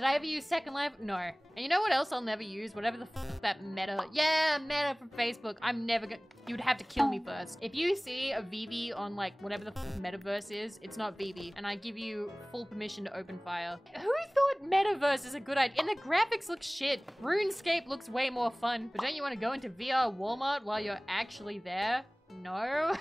Did I ever use Second Life? No. And you know what else I'll never use? Whatever the f that meta. Yeah, meta from Facebook. I'm never gonna. You'd have to kill me first. If you see a Vivi on like whatever the f metaverse is, it's not Vivi. And I give you full permission to open fire. Who thought metaverse is a good idea? And the graphics look shit. RuneScape looks way more fun. But don't you want to go into VR Walmart while you're actually there? No.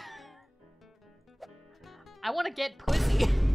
I want to get pussy.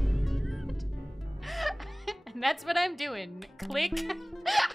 and that's what I'm doing. Click.